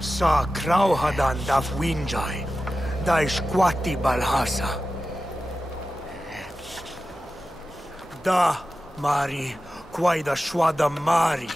Sa krauhadan da winjai, da ishkwati balhasa. Da, Mari, quai da shwadam Mari.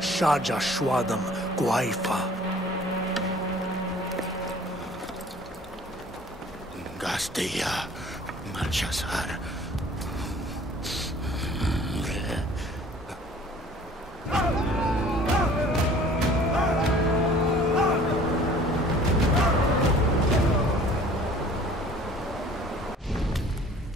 Shaja shwadam guaifa. Gastia, Malchazar.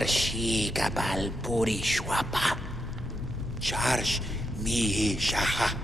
Charshi Kapalpuri Shwapa. Charsh Mi Shaha.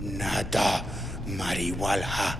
Nata Mariwalha.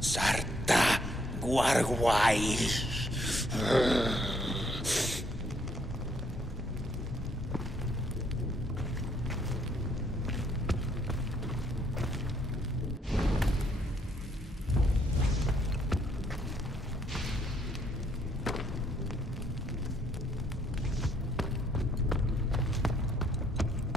Sarta Guarguay.